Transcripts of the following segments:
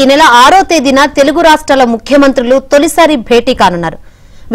ఈ నెల ఆరో తేదీన తెలుగు రాష్ట్రాల ముఖ్యమంత్రులు తొలిసారి భేటీ కానున్నారు.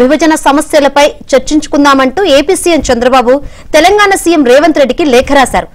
విభజన సమస్యలపై చర్చించుకుందామంటూ AP CM Chandrababu Telangana CM Revanth రెడ్డికి లేఖ రాశారు.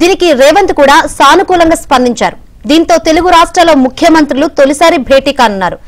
దీనికి రేవంత్ కూడా సానుకూలంగా స్పందించారు. దీంతో తెలుగు రాష్ట్రాల ముఖ్యమంత్రులు తొలిసారి భేటీ కానున్నారు.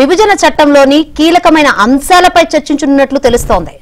విభజన చట్టంలోని కీలకమైన అంశాలపై చర్చించనున్నట్లు తెలుస్తోంది.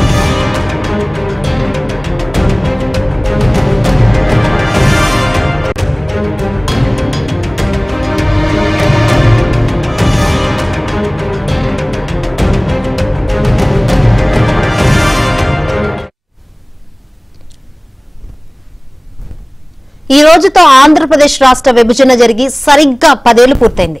ఈ రోజుతో ఆంధ్రప్రదేశ్ రాష్ట్ర విభజన జరిగి సరిగ్గా పదేళ్ళు పూర్తయింది.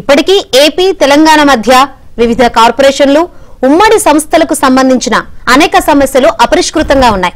ఇప్పటికీ ఏపీ తెలంగాణ మధ్య వివిధ కార్పొరేషన్లు ఉమ్మడి సంస్థలకు సంబంధించిన అనేక సమస్యలు అపరిష్కృతంగా ఉన్నాయి.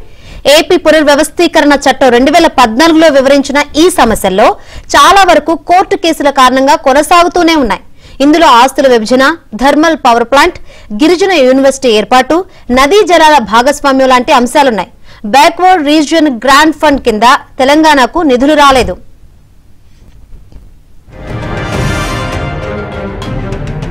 ఏపీ పునర్వ్యవస్థీకరణ చట్టం రెండు వేల పద్నాలుగులో వివరించిన ఈ సమస్యల్లో చాలా వరకు కోర్టు కేసుల కారణంగా కొనసాగుతూనే ఉన్నాయి. ఇందులో ఆస్తుల విభజన థర్మల్ పవర్ ప్లాంట్ గిరిజన యూనివర్సిటీ ఏర్పాటు నదీ జలాల భాగస్వామ్యం లాంటి అంశాలున్నాయి. బ్యాక్వర్డ్ రీజియన్ గ్రాంట్ ఫండ్ కింద తెలంగాణకు నిధులు రాలేదు.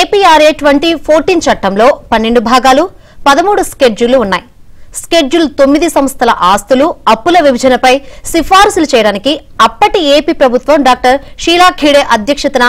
ఏపీఆర్ఏ ట్వంటీ ఫోర్టీన్ చట్టంలో పన్నెండు భాగాలు పదమూడు స్కెడ్యూళ్ళు ఉన్నాయి. స్కెడ్యూల్ తొమ్మిది సంస్థల ఆస్తులు అప్పుల విభజనపై సిఫార్సులు చేయడానికి అప్పటి ఏపీ ప్రభుత్వం డాక్టర్ షీలా ఖేడే అధ్యక్షతన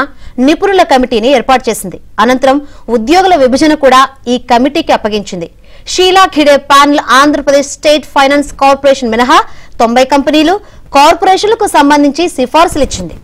నిపుణుల కమిటీని ఏర్పాటు చేసింది. అనంతరం ఉద్యోగుల విభజన కూడా ఈ కమిటీకి అప్పగించింది. Sheela Khide panel Andhra Pradesh state finance corporation మినహా తొంభై కంపెనీలు కార్పొరేషన్లకు సంబంధించి సిఫార్సులు ఇచ్చింది.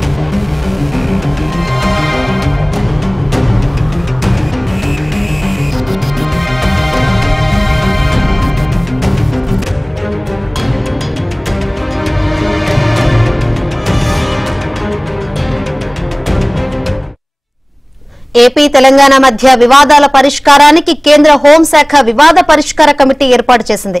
ఏపీ తెలంగాణ మధ్య వివాదాల పరిష్కారానికి కేంద్ర హోంశాఖ వివాద పరిష్కార కమిటీ ఏర్పాటు చేసింది.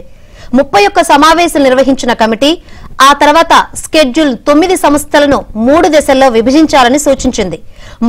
ముప్పై ఒక్క సమావేశం నిర్వహించిన కమిటీ ఆ తర్వాత స్కెడ్యూల్ తొమ్మిది సంస్థలను మూడు దశల్లో విభజించాలని సూచించింది.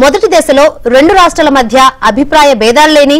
మొదటి దశలో రెండు రాష్ట్రాల మధ్య అభిప్రాయ భేదాలు లేని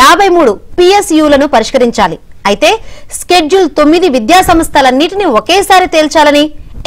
యాభై మూడు పిఎస్యులను పరిష్కరించాలి. అయితే స్కెడ్యూల్ తొమ్మిది విద్యా సంస్థలన్నింటినీ ఒకేసారి తేల్చాలని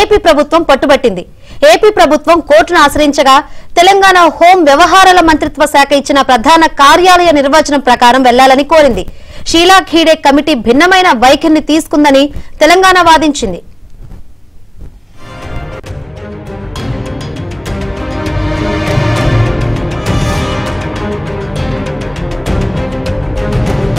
ఏపీ ప్రభుత్వం పట్టుబట్టింది. ఏపీ ప్రభుత్వం కోర్టును ఆశ్రయించగా తెలంగాణ హోం వ్యవహారాల మంత్రిత్వ శాఖ ఇచ్చిన ప్రధాన కార్యాలయ నిర్వచనం ప్రకారం వెళ్ళాలని కోరింది. షీలా ఖీడే కమిటీ భిన్నమైన వైఖరిని తీసుకుందని తెలంగాణ వాదించింది.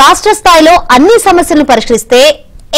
రాష్ట్ర స్థాయిలో అన్ని సమస్యలను పరిష్కరిస్తే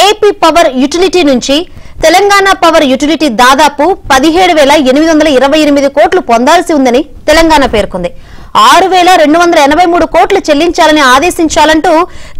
ఏపీ పవర్ యుటిలిటీ నుంచి తెలంగాణ పవర్ యుటిలిటీ దాదాపు పదిహేడు వేల ఎనిమిది వందల ఇరవై ఎనిమిది కోట్లు పొందాల్సి ఉందని తెలంగాణ పేర్కొంది. ఆరు వేల రెండు వందల ఎనభై మూడు కోట్లు చెల్లించాలని ఆదేశించాలంటూ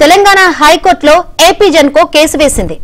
తెలంగాణ హైకోర్టులో ఏపీ జన్కో కేసు వేసింది.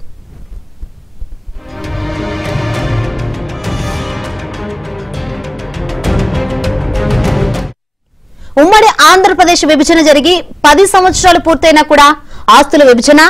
ఉమ్మడి ఆంధ్రప్రదేశ్ విభజన జరిగి పది సంవత్సరాలు పూర్తయినా కూడా ఆస్తుల విభజన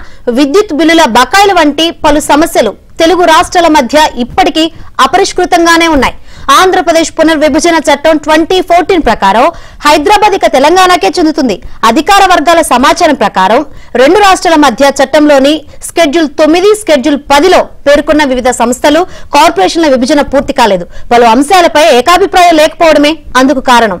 విద్యుత్ బిల్లుల బకాయిలు వంటి పలు సమస్యలు తెలుగు రాష్ట్రాల మధ్య ఇప్పటికీ అపరిష్కృతంగానే ఉన్నాయి. ఆంధ్రప్రదేశ్ పునర్విభజన చట్టం ట్వంటీ ఫోర్టీన్ ప్రకారం హైదరాబాద్ ఇక తెలంగాణకే చెందుతుంది. అధికార వర్గాల సమాచారం ప్రకారం రెండు రాష్ట్రాల మధ్య చట్టంలోని స్కెడ్యూల్ తొమ్మిది స్కెడ్యూల్ పదిలో పేర్కొన్న వివిధ సంస్థలు కార్పొరేషన్ల విభజన పూర్తి కాలేదు. పలు అంశాలపై ఏకాభిప్రాయం లేకపోవడమే అందుకు కారణం.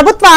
ప్రభుత్వ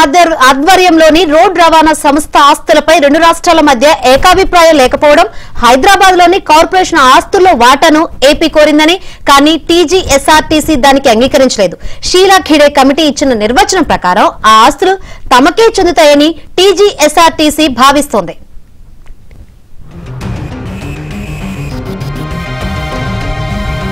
ఆధ్వర్యంలోని రోడ్ రవాణా సంస్థ ఆస్తులపై రెండు రాష్ట్రాల మధ్య ఏకాభిప్రాయం లేకపోవడం హైదరాబాద్లోని కార్పొరేషన్ ఆస్తుల్లో వాటాను ఏపీ కోరిందని కానీ టీజీఎస్ఆర్టీసీ దానికి అంగీకరించలేదు. షీలా ఖిడే కమిటీ ఇచ్చిన నిర్వచనం ప్రకారం ఆ ఆస్తులు తమకే చెందుతాయని టీజీఎస్ఆర్టీసీ భావిస్తోంది.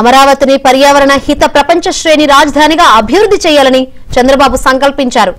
అమరావతిని పర్యావరణ హిత ప్రపంచ శ్రేణి రాజధానిగా అభివృద్ధి చేయాలని చంద్రబాబు సంకల్పించారు.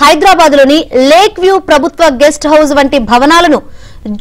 హైదరాబాద్లోని లేక్ వ్యూ ప్రభుత్వ గెస్ట్ హౌస్ వంటి భవనాలను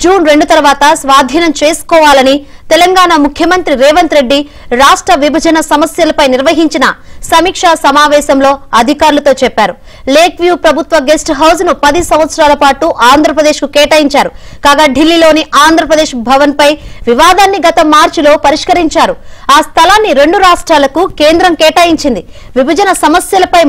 జూన్ రెండు తర్వాత స్వాధీనం చేసుకోవాలని తెలంగాణ ముఖ్యమంత్రి రేవంత్ రెడ్డి రాష్ట్ర విభజన సమస్యలపై నిర్వహించిన సమీక్షా సమావేశంలో అధికారులతో చెప్పారు. లేక్ వ్యూ ప్రభుత్వ గెస్ట్ హౌస్ను పది సంవత్సరాల పాటు ఆంధ్రప్రదేశ్కు కేటాయించారు. కాగా ఢిల్లీలోని ఆంధ్రప్రదేశ్ భవన్ పై వివాదాన్ని గత మార్చిలో పరిష్కరించారు. ఆ స్థలాన్ని రెండు రాష్ట్రాలకు కేంద్రం కేటాయించింది. విభజన సమస్యలపై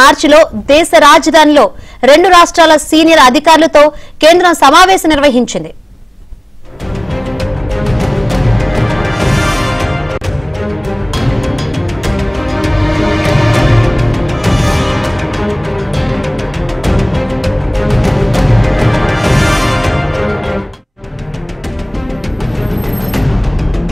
మార్చిలో దేశ రాజధానిలో రెండు రాష్ట్రాల సీనియర్ అధికారులతో కేంద్రం సమావేశం నిర్వహించింది.